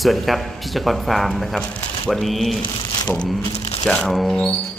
สวัสดีครับพิชกรฟาร์มนะครับ วันนี้ผมจะเอา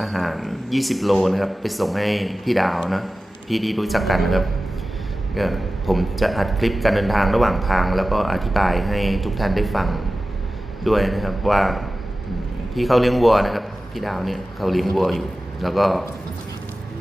อาหาร 20 โลนะครับ ไปส่งให้พี่ดาวนะพี่ดีรู้จักกันนะครับก็ผมจะอัดคลิปการเดินทางระหว่างทาง แล้วก็อธิบายให้ทุกท่านได้ฟังด้วยนะครับว่าพี่เขาเลี้ยงวัวนะครับ พี่ดาวเนี่ยเขาเลี้ยงวัวอยู่ แล้วก็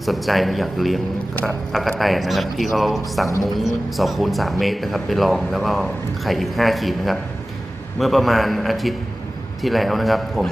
สนใจอยากเลี้ยงตะกะแตนนะครับ พี่เขาสั่งมุ้ง2คูณ3เมตรนะครับ ไปลองแล้วก็ไข่อีก5ขีดนะครับ เมื่อประมาณอาทิตย์ที่แล้วนะครับ ผม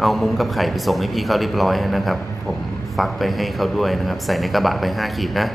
เอามุ้งกับไข่ไปส่งให้พี่เขาเรียบร้อยนะครับ ผมฟักไปให้เขาด้วยนะครับ ใส่ในกระบะไป 5 ขีดนะ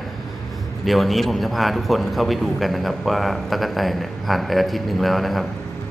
เดี๋ยววันนี้ผมจะพาทุกคนเข้าไปดูกันนะครับ ว่าตะกแตนเนี่ยผ่านไปอาทิตย์หนึ่งแล้วนะครับ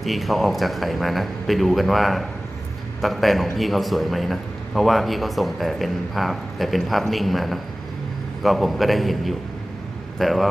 ที่เขาออกจากไข่มานะไปดูกันว่าตะกแตนของพี่เขาสวยไหมนะเพราะว่าพี่เขาส่งแต่เป็นภาพแต่เป็นภาพนิ่งมานะก็ผมก็ได้เห็นอยู่ แต่ว่า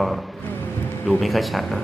ดูไม่ค่อยชัดนะ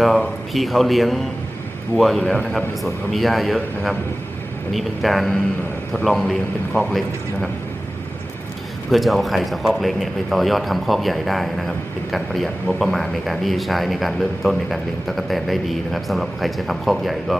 ก็พี่เขาเลี้ยง วัวอยู่แล้วนะครับ ในสวนเขามีหญ้าเยอะนะครับ อันนี้เป็นการทดลองเลี้ยงเป็นคอกเล็กนะครับ เพื่อจะเอาไข่จากคอกเล็กเนี่ยไปต่อยอดทำคอกใหญ่ได้นะครับ เป็นการประหยัดงบประมาณในการที่จะใช้ในการเริ่มต้นในการเลี้ยงตะกแตนได้ดีนะครับสำหรับใครจะทำคอกใหญ่ก็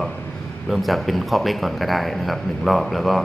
เริ่มจากเป็นคอกเล็กก่อนก็ได้นะครับหนึ่งรอบแล้วก็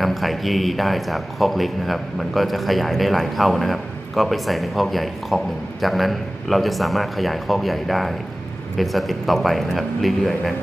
นำไข่ที่ได้จากคอกเล็กนะครับ มันก็จะขยายได้หลายเท่านะครับ ก็ไปใส่ในคอกใหญ่คอกหนึ่ง จากนั้นเราจะสามารถขยายคอกใหญ่ได้ เป็นสเต็ปต่อไปนะครับ เรื่อยๆนะ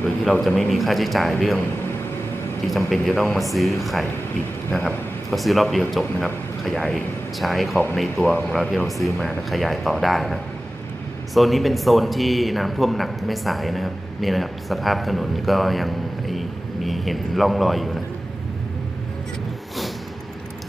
โดยที่เราจะไม่มีค่าใช้จ่ายเรื่อง ที่จำเป็นจะต้องมาซื้อไข่อีกนะครับ ก็ซื้อรอบเดียวจบนะครับ ขยายใช้ของในตัวของเราที่เราซื้อมานะขยายต่อได้นะโซนนี้เป็นโซนที่น้ำท่วมหนักไม่สายนะครับนี่นะครับ สภาพถนนก็ยังไอ้มีเห็นร่องรอยอยู่นะ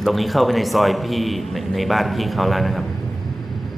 ตรงนี้เข้าไปในซอยพี่ในในบ้านพี่เขาแล้วนะครับ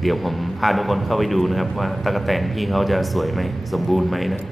เดี๋ยวผมพาทุกคนเข้าไปดูนะครับ ว่าตะกแตนพี่เขาจะสวยไหมสมบูรณ์ไหมนะ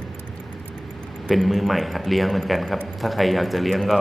เป็นมือใหม่หัดเลี้ยงเหมือนกันครับ ถ้าใครอยากจะเลี้ยงก็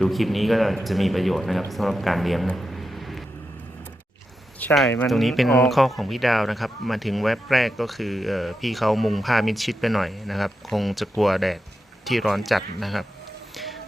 ดูคลิปนี้ก็จะมีประโยชน์นะครับสำหรับการเลี้ยงนะใช่มันตรงนี้เป็นออกข้อของพี่ดาวนะครับ มาถึงแว็บแรกก็คือเออพี่เขามุงผ้ามิดชิดไปหน่อยนะครับ คงจะกลัวแดดที่ร้อนจัดนะครับ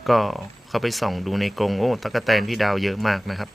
ก็เข้าไปส่องดูในกรงโอ้ตะกแตนพี่ดาวเยอะมากนะครับ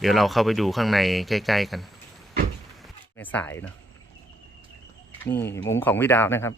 เดี๋ยวเราเข้าไปดูข้างในใกล้ ๆ กัน ในสายเนาะนี่มุ้งของพี่ดาวนะครับ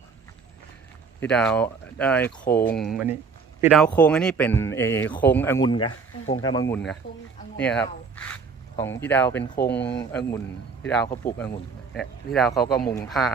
พี่ดาวได้โครงอันนี้ พี่ดาวโครงอันนี้เป็นเออโครงองุ่นกะโครงทำองุ่นกะคงองุ่เนี่ยครับก่าของพี่ดาวเป็นโครงองุ่นพี่ดาวเขาปลูกองุ่นเนี่ยพี่ดาวเขาก็มุงผ้า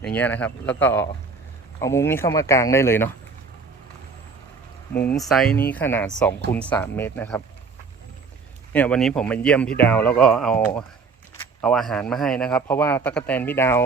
อย่างเงี้ยนะครับ แล้วก็เอามุ้งนี้เข้ามากางได้เลยเนาะมุ้งไซส์นี้ขนาด2คูณ3เมตรนะครับ เนี่ยวันนี้ผมมาเยี่ยมพี่ดาวแล้วก็เอา เอาอาหารมาให้นะครับ เพราะว่าตะกแตนพี่ดาว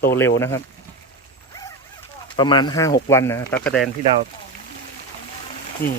โตเร็วนะครับ ประมาณห้าหกวันนะตะกแตนพี่ดาว นี่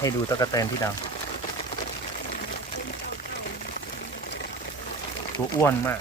ให้ดูตะกแตนพี่ดาวตัวอ้วนมาก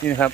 นี่นะครับ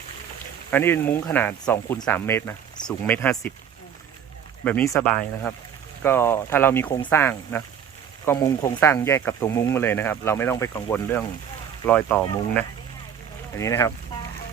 อันนี้เป็นมุ้งขนาด2คูณ3เมตรนะ สูงเมตรห้าสิบแบบนี้สบายนะครับ ก็ถ้าเรามีโครงสร้างนะก็มุงโครงสร้างแยกกับตัวมุ้งมาเลยนะครับ เราไม่ต้องไปกังวลเรื่องรอยต่อมุ้งนะ อันนี้นะครับ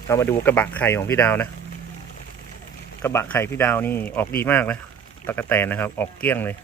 เรามาดูกระบะไข่ของพี่ดาวนะ กระบะไข่พี่ดาวนี่ออกดีมากนะตะกะแตนนะครับ ออกเกลี้ยงเลย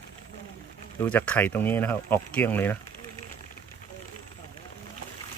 ดูจากไข่ตรงนี้นะครับ ออกเกลี้ยงเลยนะ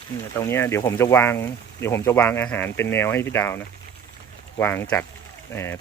นี่ตรงนี้เดี๋ยวผมจะวาง เดี๋ยวผมจะวางอาหารเป็นแนวให้พี่ดาวนะ วางจัด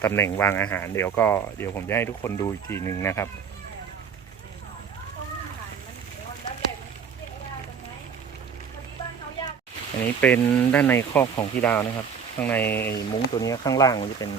ตำแหน่งวางอาหารเดี๋ยวก็เดี๋ยวผมจะให้ทุกคนดูอีกทีหนึ่งนะครับ อันนี้เป็นด้านในคอกของพี่ดาวนะครับ ข้างในมุ้งตัวนี้ข้างล่างมันจะเป็น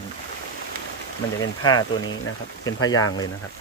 มันจะเป็นผ้าตัวนี้นะครับ เป็นผ้ายางเลยนะครับ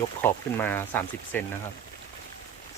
ยกขอบขึ้นมา 30 เซนนะครับ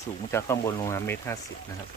สูงจากข้างบนลงมาเมตรห้าสิบนะครับ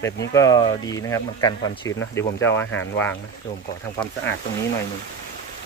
แบบนี้ก็ดีนะครับ มันกันความชื้นนะเดี๋ยวผมจะเอาอาหารวางนะเดี๋ยวผมขอทำความสะอาดตรงนี้หน่อยหนึง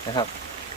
นะครับ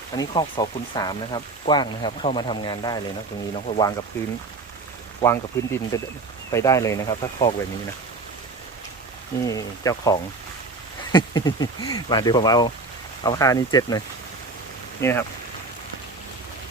อันนี้คอกสองคูณสามนะครับ กว้างนะครับ เข้ามาทำงานได้เลยนะตรงนี้เนาะวางกับพื้น วางกับพื้นดินไปได้เลยนะครับ ถ้าคอกแบบนี้นะ นี่เจ้าของ มาเดี๋ยวผมเอา เอาผ้านี้เจ็ดหน่อย นี่นะครับ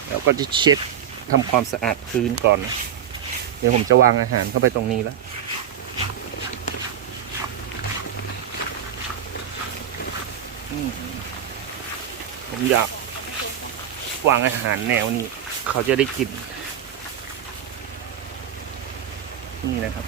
แล้วก็จะเช็ดทำความสะอาดพื้นก่อนนะเดี๋ยวผมจะวางอาหารเข้าไปตรงนี้แล้วผมอยากวางอาหารแนวนี้ เขาจะได้กิน นี่นะครับ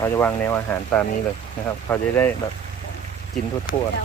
เราจะวางแนวอาหารตามนี้เลยนะครับ เขาจะได้แบบกินทั่วๆนะ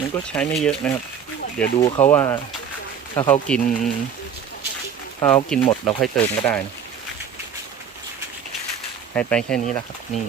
มันก็ใช้ไม่เยอะนะครับ เดี๋ยวดูเขาว่า ถ้าเขากิน ถ้าเขากินหมดเราค่อยเติมก็ได้นะให้ไปแค่นี้แหละครับ นี่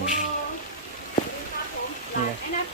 นี่นะ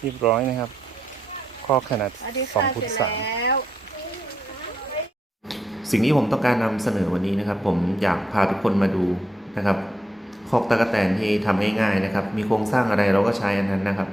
เรียบร้อยนะครับข้อขนาดสวัสดีสองค่ะคูณเสร็จสามแล้วสิ่งที่ผมต้องการนำเสนอวันนี้นะครับ ผมอยากพาทุกคนมาดูนะครับคอกตะกแตนที่ทำง่ายๆนะครับ มีโครงสร้างอะไรเราก็ใช้อันนั้นนะครับ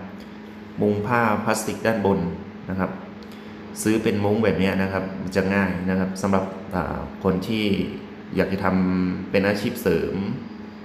มุงผ้าพลาสติกด้านบนนะครับ ซื้อเป็นมุ้งแบบนี้นะครับมันจะง่ายนะครับสำหรับอ่าคนที่อยากจะทำเป็นอาชีพเสริม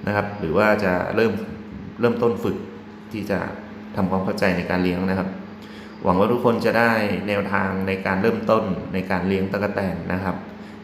นะครับ หรือว่าจะเริ่มเริ่มต้นฝึกที่จะทำความเข้าใจในการเลี้ยงนะครับ หวังว่าทุกคนจะได้แนวทางในการเริ่มต้นในการเลี้ยงตะกแตนนะครับ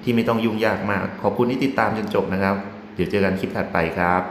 ที่ไม่ต้องยุ่งยากมาก ขอบคุณที่ติดตามจนจบนะครับ เดี๋ยวเจอกันคลิปถัดไปครับ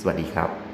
สวัสดีครับ